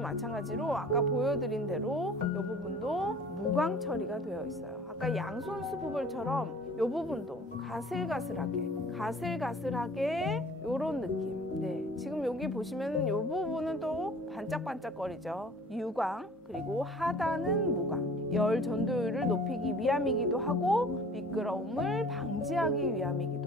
마찬가지로 아까 보여드린 대로 이 부분도 무광 처리가 되어 있어요 아까 양손 수부볼처럼 이 부분도 가슬가슬하게 가슬가슬하게 이런 느낌. 네 지금 여기 보시면 이 부분은 또 반짝반짝거리죠. 유광 그리고 하단은 무광. 열 전도율을 높이기 위함이기도 하고 미끄러움을 방지하기 위함이기도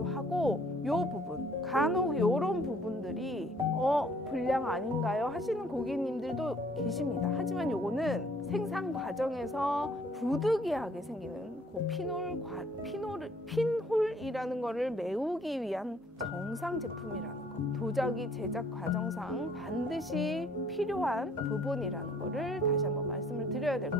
하고 이 부분 간혹 이런 부분들이 어 불량 아닌가요 하시는 고객님들도 계십니다 하지만 요거는 생산 과정에서 부득이하게 생기는 그 피놀 과, 피놀 핀홀이라는 거를 메우기 위한 정상 제품이라는 거 도자기 제작 과정상 반드시 필요한 부분이라는 거를 다시 한번 말씀을 드려야 될 것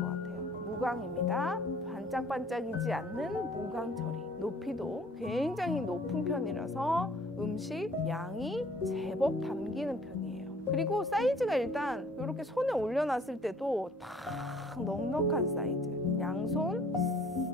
같아요. 무광입니다. 반짝반짝이지 않는 무광 처리. 높이도 굉장히 높은 편이라서 음식 양이 제법 담기는 편이에요. 그리고 사이즈가 일단 이렇게 손에 올려놨을 때도 탁 넉넉한 사이즈. 양손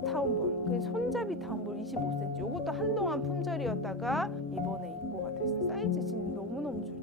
타원볼, 그 손잡이 타원볼 25cm. 이것도 한동안 품절이었다가 이번에 입고가 됐어요. 사이즈 좋아요.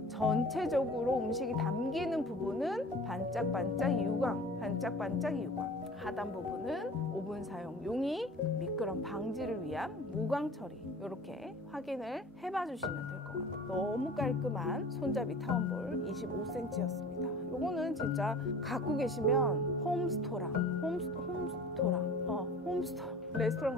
전체적으로 음식이 담기는 부분은 반짝반짝 유광, 반짝반짝 유광. 하단 부분은 오븐 사용 용이 미끄럼 방지를 위한 무광 처리 이렇게 확인을 해봐 주시면 될 것 같아요. 너무 깔끔한 손잡이 타원볼 25cm였습니다. 요거는 진짜 갖고 계시면 홈스토랑 홈스, 홈스토랑 어, 홈스토 레스토랑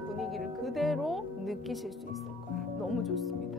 분위기를 그대로 느끼실 수 있을 거예요. 너무 좋습니다.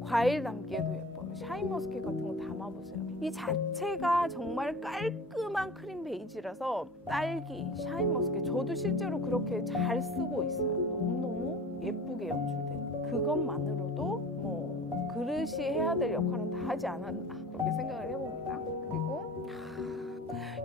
과일 담기에도 예뻐요. 샤인머스켓 같은 거 담아보세요. 이 자체가 정말 깔끔한 크림 베이지라서 딸기, 샤인머스켓 저도 실제로 그렇게 잘 쓰고 있어요. 너무너무 예쁘게 연출된 그것만으로도 뭐 그릇이 해야 될 역할은 다 하지 않았나 그렇게 생각을 해봅니다.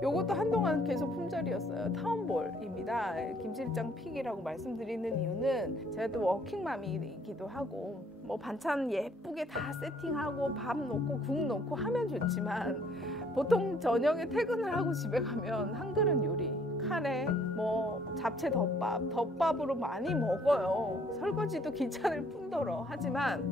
요것도 한동안 계속 품절이었어요. 타원볼입니다. 김팀장 pick이라고 말씀드리는 이유는 제가 또 워킹맘이기도 하고 뭐 반찬 예쁘게 다 세팅하고 밥 넣고 국 넣고 하면 좋지만 보통 저녁에 퇴근을 하고 집에 가면 한 그릇 요리 카레, 뭐 잡채 덮밥, 덮밥으로 많이 먹어요. 설거지도 귀찮을 뿐더러 하지만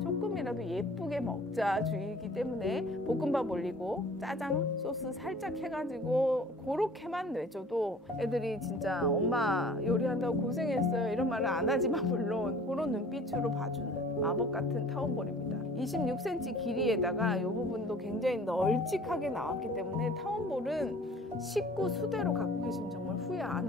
조금이라도 예쁘게 먹자 주의이기 때문에 볶음밥 올리고 짜장 소스 살짝 해가지고 그렇게만 내줘도 애들이 진짜 엄마 요리한다고 고생했어요 이런 말을 안 하지만 물론 그런 눈빛으로 봐주는 마법 같은 타원볼입니다. 26cm 길이에다가 이 부분도 굉장히 널찍하게 나왔기 때문에 타원볼은 식구 수대로 갖고 계시면 정말 후회 안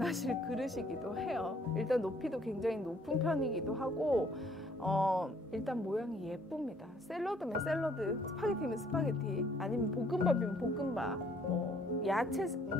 하실 그릇이기도 해요. 일단 높이도 굉장히 높은 편이기도 하고 어, 일단 모양이 예쁩니다. 샐러드면 샐러드, 스파게티면 스파게티, 아니면 볶음밥이면 볶음밥, 뭐 야채 뭐,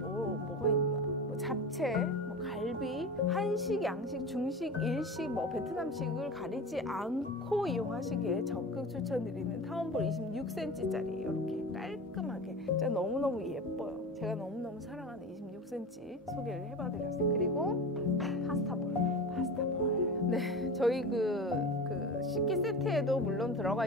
뭐 뭐가 있나, 뭐 잡채, 뭐 갈비, 한식, 양식, 중식, 일식, 뭐 베트남식을 가리지 않고 이용하시기에 적극 추천드리는 타운볼 26cm짜리 이렇게 깔끔하게 진짜 너무너무 예뻐요. 제가 너무너무 사랑하는 26cm 소개를 해봐드렸어요. 그리고 파스타볼, 파스타볼. 네, 저희 그, 그 식기 세트에도 물론 들어가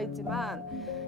있지만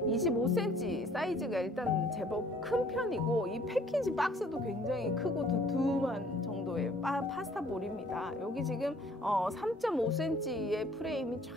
25cm 사이즈가 일단 제법 큰 편이고 이 패키지 박스도 굉장히 크고 두툼한 정도의 파, 파스타 볼입니다. 여기 지금 어, 3.5cm의 프레임이 쫙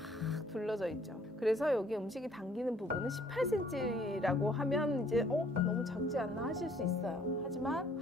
둘러져 있죠. 그래서 여기 음식이 당기는 부분은 18cm라고 하면 이제 어 너무 작지 않나 하실 수 있어요. 하지만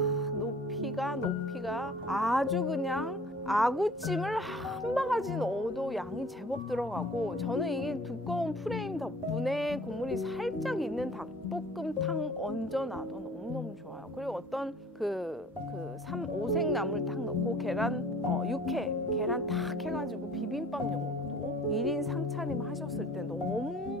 높이가 높이가 아주 그냥 아구찜을 한 바가지 넣어도 양이 제법 들어가고 저는 이게 두꺼운 프레임 덕분에 국물이 살짝 있는 닭볶음탕 얹어놔도 너무너무 좋아요. 그리고 어떤 그, 그 삼, 오색나물 딱 넣고 계란, 어, 육회, 계란 탁 해가지고 비빔밥용으로도 1인 상차림 하셨을 때 너무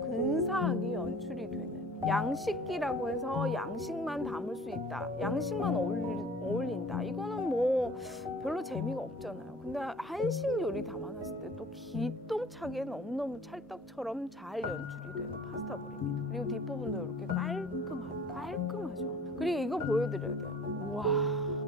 근사하게 연출이 되는 양식기라고 해서 양식만 담을 수 있다. 양식만 어울린다. 이거는 뭐 별로 재미가 없잖아요. 근데 한식 요리 담아놨을 때 또 기똥차게 너무너무 찰떡처럼 잘 연출이 되는 파스타볼입니다. 그리고 뒷부분도 이렇게 깔끔하고 깔끔하죠. 그리고 이거 보여드려야 돼요. 와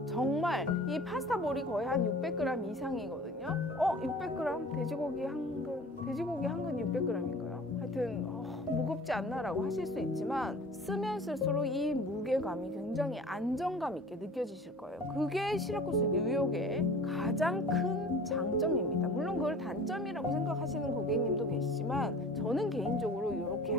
정말 이 파스타볼이 거의 한 600g 이상이거든요. 어 600g 돼지고기 한 근, 돼지고기 한 근 600g인가요? 하여튼 어, 무겁지 않나라고 하실 수 있지만 쓰면 쓸수록 이 무게감이 굉장히 안정감 있게 느껴지실 거예요. 그게 시라쿠스 뉴욕의 가장 큰 장점입니다. 물론 그걸 단점이라고 생각하시는 고객님도 계시지만 저는 개인적으로 이렇게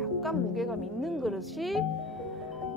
약간 무게감 있는 그릇이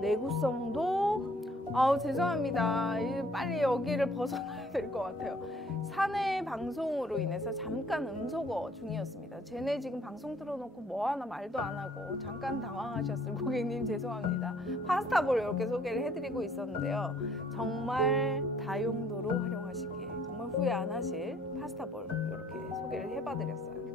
내구성도 아우 죄송합니다. 빨리 여기를 벗어나야 될 것 같아요. 사내 방송으로 인해서 잠깐 음소거 중이었습니다. 쟤네 지금 방송 틀어놓고 뭐 하나 말도 안 하고 잠깐 당황하셨을 고객님 죄송합니다. 파스타볼 이렇게 소개를 해드리고 있었는데요. 정말 다용도로 활용하시기에 정말 후회 안 하실 파스타볼 이렇게 소개를 해봐드렸어요.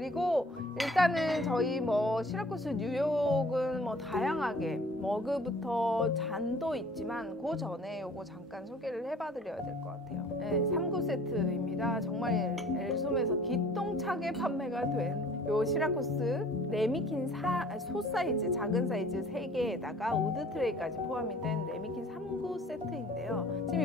그리고 일단은 저희 뭐 시라쿠스 뉴욕은 뭐 다양하게 머그부터 잔도 있지만 그 전에 요거 잠깐 소개를 해봐드려야 될 것 같아요. 네, 3구 세트입니다. 정말 엘솜에서 기똥차게 판매가 된 요 시라쿠스 ramekin 사, 소 사이즈 작은 사이즈 3개에다가 wood tray까지 포함이 된 ramekin 3구 세트인데요. 지금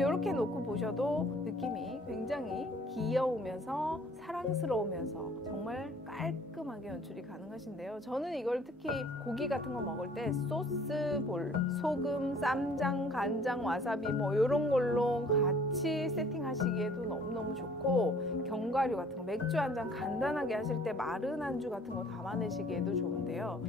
이렇게 놓고 보셔도 느낌이 굉장히 귀여우면서 사랑스러우면서 정말 깔끔하게 연출이 가능하신데요. 저는 이걸 특히 고기 같은 거 먹을 때 소스볼, 소금, 쌈장, 간장, 와사비 뭐 이런 걸로 같이 세팅하시기에도 너무너무 좋고 견과류 같은 거 맥주 한 잔 간단하게 하실 때 마른 안주 같은 거 담아내시기에도 좋은데요.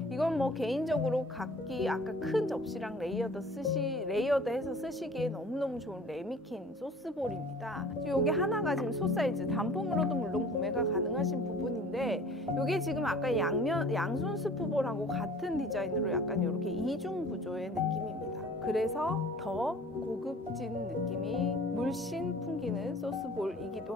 이건 뭐 개인적으로 각기 아까 큰 접시랑 layered 쓰시 layered 해서 쓰시기에 너무너무 좋은 ramekin 소스볼입니다. 이게 하나가 지금 소 사이즈 단품으로도 물론 구매가 가능하신 부분인데 이게 지금 아까 양면 양손 스프볼하고 같은 디자인으로 약간 이렇게 이중 구조의 느낌입니다. 그래서 더 고급진 느낌이 물씬 풍기는 소스볼이기도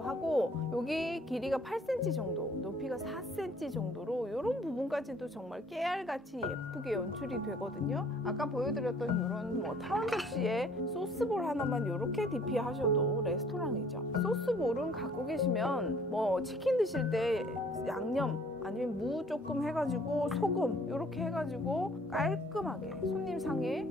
하고 여기 길이가 8cm 정도, 높이가 4cm 정도로 이런 부분까지도 정말 깨알같이 예쁘게 연출이 되거든요. 아까 보여드렸던 이런 뭐 타원 접시에 소스볼 하나만 이렇게 DP 하셔도 레스토랑이죠. 소스볼은 갖고 계시면 뭐 치킨 드실 때 양념 아니면 무 조금 해가지고 소금 이렇게 해가지고 깔끔하게 손님 상에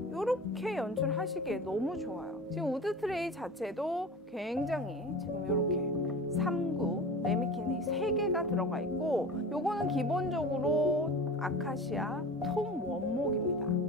이렇게 연출하시기에 너무 좋아요. 지금 wood tray 자체도 굉장히 지금 이렇게 3구 ramekin이 3개가 들어가 있고 요거는 기본적으로 아카시아 통 원목입니다.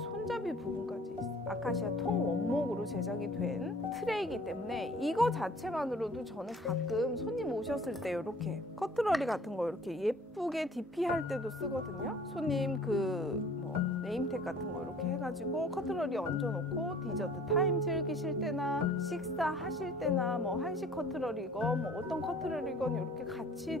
손잡이 부분까지 있어요. 아카시아 통 원목으로 제작이 된 트레이기 때문에 이거 자체만으로도 저는 가끔 손님 오셨을 때 이렇게 cutlery 같은 거 이렇게 예쁘게 DP 할 때도 쓰거든요. 손님 그 뭐 name tag 같은 거 이렇게 해가지고 cutlery 얹어놓고 디저트 타임 즐기실 때나 식사하실 때나 뭐 한식 cutlery건 뭐 어떤 cutlery건 이렇게 같이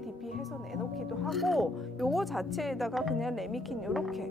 DP해서 내놓기도 하고 요거 자체에다가 그냥 ramekin 이렇게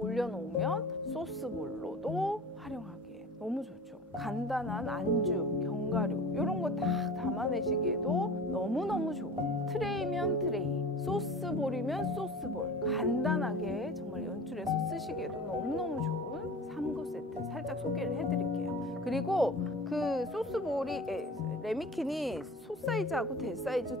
올려놓으면 소스볼로도 활용하기에 너무 좋죠. 간단한 안주, 견과류 이런 거 다 담아내시기에도 너무너무 좋은 트레이면 트레이, 소스볼이면 소스볼 간단하게 정말 연출해서 쓰시기에도 너무너무 좋은 3구 세트 살짝 소개를 해드릴게요. 그리고 그 소스볼이 에, ramekin이 소 사이즈하고 대 사이즈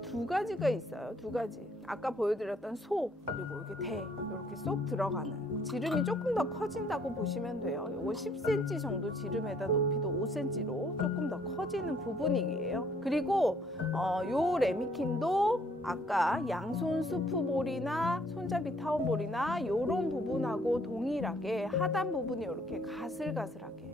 두 가지가 있어요. 두 가지. 아까 보여드렸던 소 그리고 이렇게 대 이렇게 쏙 들어가는 지름이 조금 더 커진다고 보시면 돼요. 이거 10cm 정도 지름에다 높이도 5cm로 조금 더 커지는 부분이에요. 그리고 어, 요 ramekin도 아까 양손 스프볼이나 손잡이 타원볼이나 요런 부분하고 동일하게 하단 부분이 이렇게 가슬가슬하게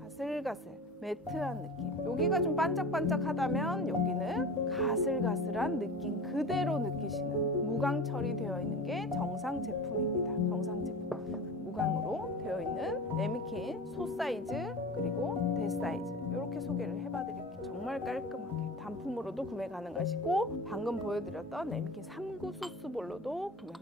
가슬가슬 매트한 느낌 여기가 좀 반짝반짝하다면 여기는 가슬가슬한 느낌 그대로 느끼시는 무광 처리되어 있는 게 정상 제품입니다. 정상 제품. 무광으로 되어 있는 ramekin 소 사이즈 그리고 대 사이즈. 이렇게 소개를 해봐드릴게요. 정말 깔끔하게. 단품으로도 구매 가능하시고 방금 보여드렸던 ramekin 3구 소스볼로도 구매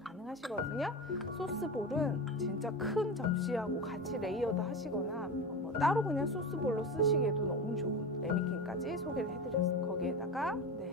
가능하시거든요. 소스볼은 진짜 큰 접시하고 같이 layered 하시거나 뭐 따로 그냥 소스볼로 쓰시기에도 너무 좋은 ramekin까지 소개를 해드렸어요 거기에다가 네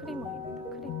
creamer입니다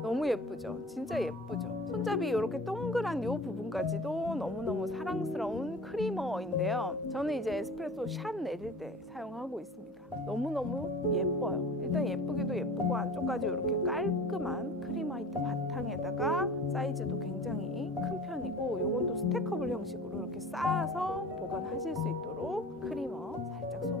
너무 예쁘죠? 진짜 예쁘죠? 손잡이 이렇게 동그란 요 부분까지도 너무너무 사랑스러운 creamer인데요. 저는 이제 에스프레소 샷 내릴 때 사용하고 있습니다. 너무너무 예뻐요. 일단 예쁘기도 예쁘고 안쪽까지 이렇게 깔끔한 cream white 바탕에다가 사이즈도 굉장히 큰 편이고 요건 또 stackable 형식으로 이렇게 쌓아서 보관하실 수 있도록 creamer 살짝 어,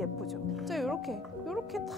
예쁘죠 진짜 이렇게 이렇게 딱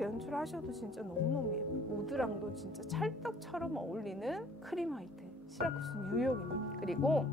연출하셔도 진짜 너무너무 예뻐요 우드랑도 진짜 찰떡처럼 어울리는 크림화이트 시라쿠스 뉴욕입니다 그리고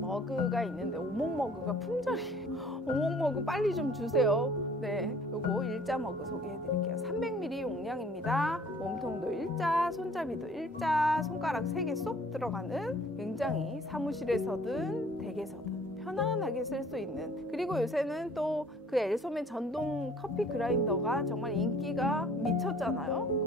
머그가 있는데 오목 머그가 품절이에요. 오목 머그 빨리 좀 주세요. 네, 요거 일자 머그 소개해 드릴게요. 300ml 용량입니다. 몸통도 일자, 손잡이도 일자, 손가락 3개 쏙 들어가는 굉장히 사무실에서든 댁에서든 편안하게 쓸 수 있는. 그리고 요새는 또 그 엘솜 전동 커피 그라인더가 정말 인기가 미쳤잖아요.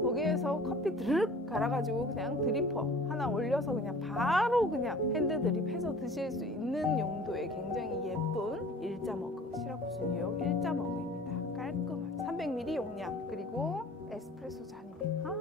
거기에서 커피 드륵 갈아가지고 그냥 dripper 하나 올려서 그냥 바로 그냥 hand drip해서 드실 수 있는 용도의 굉장히 예쁜 일자 머그 시라쿠스 뉴욕 일자 머그입니다. 깔끔한. 300ml 용량. 그리고 에스프레소 잔입니다. 아.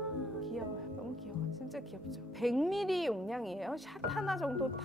귀여워요 귀여워 진짜 귀엽죠. 100ml 용량이에요. 샷 하나 정도 다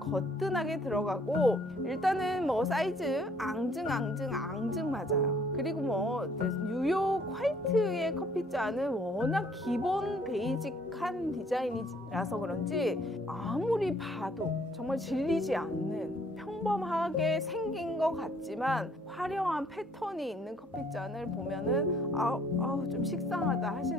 거뜬하게 들어가고 일단은 뭐 사이즈 앙증 앙증 앙증 맞아요. 그리고 뭐 뉴욕 화이트의 커피잔은 워낙 기본 베이직한 디자인이라서 그런지 아무리 봐도 정말 질리지 않는 평범하게 생긴 것 같지만 화려한 패턴이 있는 커피잔을 보면은 아우, 아우 좀 식상하다 하실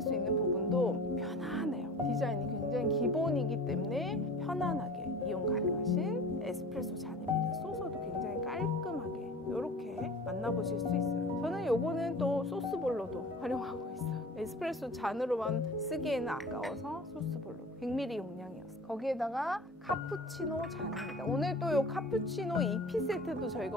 수 있는 부분도 편안해요. 디자인이 굉장히 기본이기 때문에 편안하게 이용 가능하신 에스프레소 잔입니다. saucer도 굉장히 깔끔하게 이렇게 만나보실 수 있어요. 저는 요거는 또 소스 bowl로도 활용하고 있어요. 에스프레소 잔으로만 쓰기에는 아까워서 소스 bowl로 100ml 용량이었어요. 거기에다가 카푸치노 잔입니다. 오늘 또 요 카푸치노 2p 세트도 저희가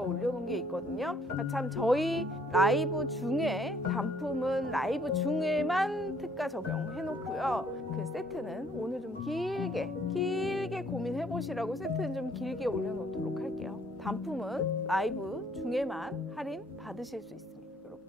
올려놓은 게 있거든요. 아, 참 저희 라이브 중에 단품은 라이브 중에만 특가 적용해 놓고요. 그 세트는 오늘 좀 길게 길게 고민해 보시라고 세트는 좀 길게 올려 놓도록 할게요. 단품은 라이브 중에만 할인 받으실 수 있습니다.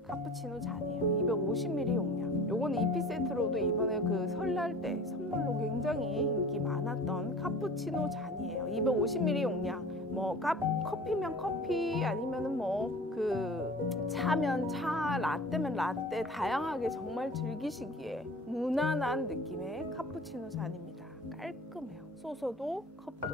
카푸치노 잔이에요. 250ml 용량. 요거는 EP 세트로도 이번에 그 설날 때 선물로 굉장히 인기 많았던 카푸치노 잔이에요. 250ml 용량. 뭐 카, 커피면 커피 아니면은 뭐 그 차면 차, 라떼면 라떼 다양하게 정말 즐기시기에 무난한 느낌의 카푸치노 잔입니다. 깔끔해요. saucer도 컵도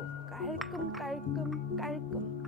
깔끔 깔끔 깔끔.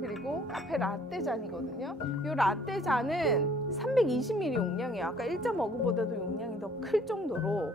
그리고 카페 라떼 잔이거든요. 이 라떼 잔은 320ml 용량이에요. 아까 일자 머그보다도 용량이 더 클 정도로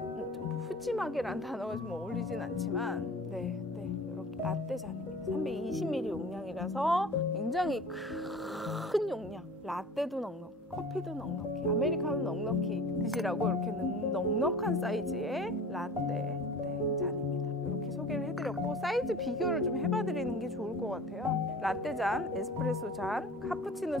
푸, 좀 푸짐하게란 단어가 좀 어울리진 않지만 네, 네 이렇게 라떼 잔입니다. 320ml 용량이라서 굉장히 큰 용량. 라떼도 넉넉, 커피도 넉넉히, 아메리카노 넉넉히 드시라고 이렇게 넉넉한 사이즈의 라떼 네, 잔입니다. 이렇게 소개를 해드렸고 사이즈 비교를 좀 해봐드리는 게 좋을 것 같아요. 라떼 잔, 에스프레소 잔, 카푸치노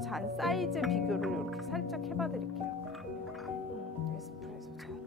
잔 사이즈 비교를 이렇게 살짝 해봐드릴게요. 음, 에스프레소 잔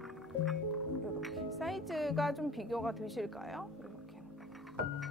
이렇게 사이즈가 좀 비교가 되실까요? 이렇게.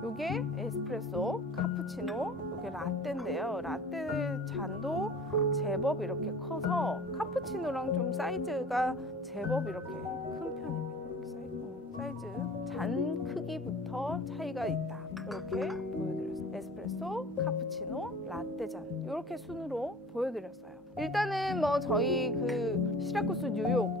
네, 요게 에스프레소, 카푸치노, 요게 라떼인데요. 라떼 잔도 제법 이렇게 커서 카푸치노랑 좀 사이즈가 제법 이렇게 큰 편입니다. 사이즈, 어, 사이즈 잔 크기부터 차이가 있다. 이렇게 보여드렸어요. 에스프레소, 카푸치노, 라떼 잔 이렇게 순으로 보여드렸어요. 일단은 뭐 저희 그 시라쿠스 뉴욕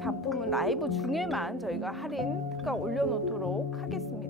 단품은 라이브 중에만 저희가 할인 특가 올려놓도록 하겠습니다.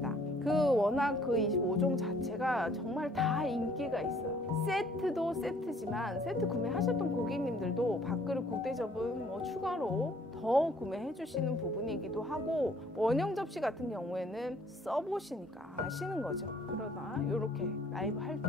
그 워낙 그 25종 자체가 정말 다 인기가 있어요. 세트도 세트지만 세트 구매하셨던 고객님들도 밥그릇 국대접은 뭐 추가로 더 구매해 주시는 부분이기도 하고 원형 접시 같은 경우에는 써보시니까 아시는 거죠. 그러나 이렇게 라이브 할 때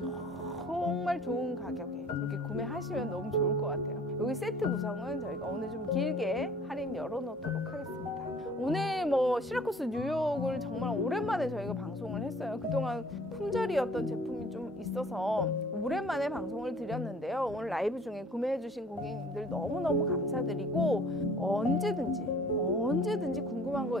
정말 좋은 가격에 이렇게 구매하시면 너무 좋을 것 같아요. 여기 세트 구성은 저희가 오늘 좀 길게 할인 열어놓도록 하겠습니다. 오늘 뭐 시라쿠스 뉴욕을 정말 오랜만에 저희가 방송을 했어요. 그동안 품절이었던 제품이 좀 있어서 오랜만에 방송을 드렸는데요. 오늘 라이브 중에 구매해주신 고객님들 너무너무 감사드리고 언제든지 언제든지 궁금한 거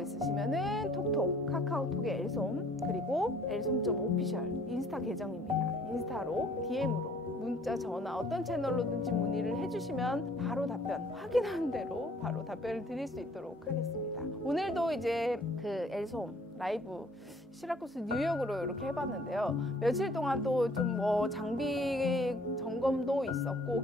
있으시면은 톡톡 카카오톡의 엘솜 그리고 엘솜.오피셜 인스타 계정입니다. 인스타로 DM으로 문자, 전화 어떤 채널로든지 문의를 해주시면 바로 답변 확인한 대로 바로 답변을 드릴 수 있도록 하겠습니다. 오늘도 이제 그 엘솜 라이브 시라쿠스 뉴욕으로 이렇게 해봤는데요. 며칠 동안 또 좀 뭐 장비 점검도 있었고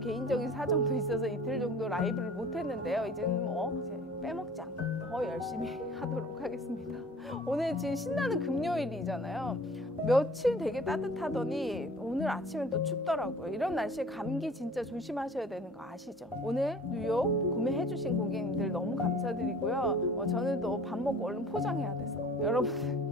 개인적인 사정도 있어서 이틀 정도 라이브를 못했는데요. 이제는 뭐 이제 빼먹지 않고 더 열심히 하도록 하겠습니다. 오늘 지금 신나는 금요일이잖아요. 며칠 되게 따뜻하더니 오늘 아침엔 또 춥더라고요. 이런 날씨에 감기 진짜 조심하셔야 되는 거 아시죠? 오늘 뉴욕 구매해주신 고객님들 너무 감사드리고요. 어, 저는 또 밥 먹고 얼른 포장해야 돼서 여러분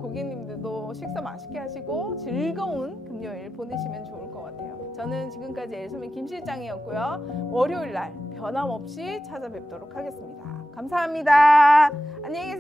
고객님들도 식사 맛있게 하시고 즐거운 금요일 보내시면 좋을 것 같아요. 저는 지금까지 엘소민 김 실장이었고요. 월요일 날 변함없이 찾아뵙도록 하겠습니다. 감사합니다. 안녕히